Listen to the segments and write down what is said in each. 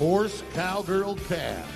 horse, cowgirl, calf.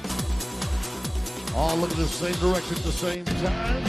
All looking the same direction at the same time.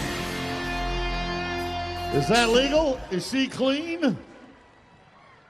Is that legal? Is she clean?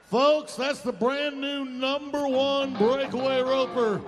Folks, that's the brand new number one breakaway roper.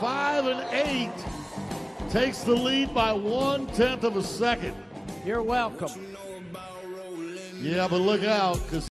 Five and eight takes the lead by one tenth of a second. You're welcome. Yeah, but look out, because